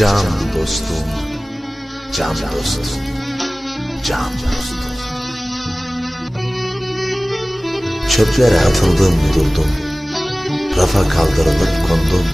Can dostum, can dostum, can dostum. Çöplere atıldım durdum, rafa kaldırılıp kondum.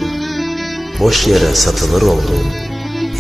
Boş yere satılır oldum,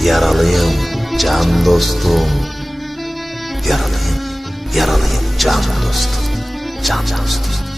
yaralıyım can dostum. Yaralıyım, yaralıyım can dostum, can dostum.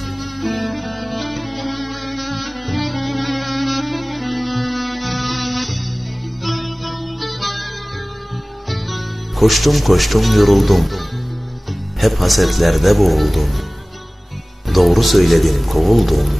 Koştum koştum yoruldum. Hep hasetlerde boğuldum. Doğru söyledin kovuldum.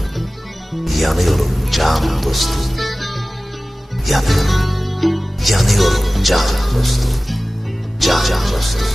Yanıyorum can dostum. Yanıyorum. Yanıyorum can dostum. Can, can dostum.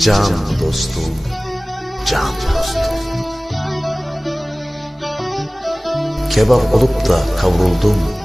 Can dostum. Can dostum. Kebap olup da kavruldum.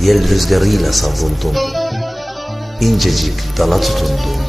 Yel rüzgarıyla savruldum. İncecik dala tutundum.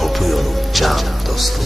Kopuyorum can dostum.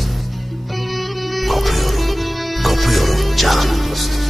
Kopuyorum, kopuyorum can dostum.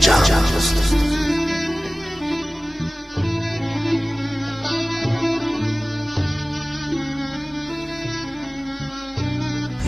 Can, can dostum.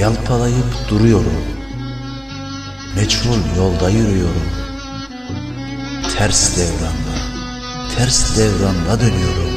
Yalpalayıp duruyorum. Meçhul yolda yürüyorum. Ters devranda, ters devranda dönüyorum.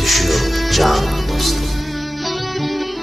Düşüyorum can dostum.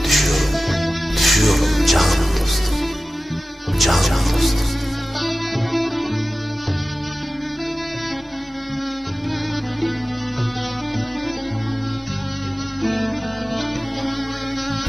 Düşüyorum, düşüyorum can dostum. Can, can dostum.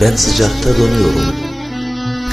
Ben sıcakta donuyorum.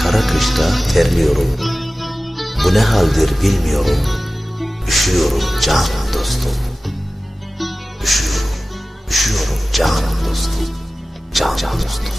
Kara kışta terliyorum. Bu ne haldir bilmiyorum. Üşüyorum can dostum. Üşüyorum, üşüyorum can dostum. Can, can dostum.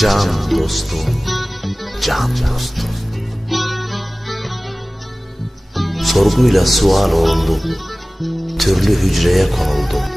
Can dostum, can dostum. Sorguyla sual oldum. Türlü hücreye konuldum.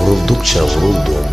Vuruldukça vuruldum.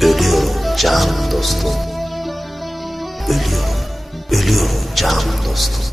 Ölüyorum can dostum. Ölüyorum, ölüyorum can dostum.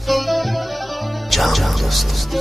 Can, can dostum.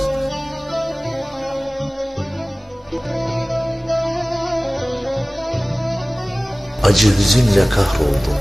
Acı hüzünle kahroldum.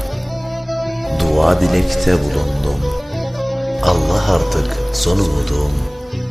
Dua dilekte bulundum. Allah artık son umudum.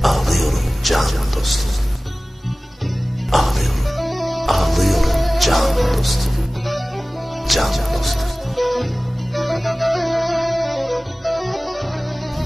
Ağlıyorum can dostum.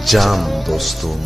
Can dostum.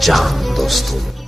Can dostum.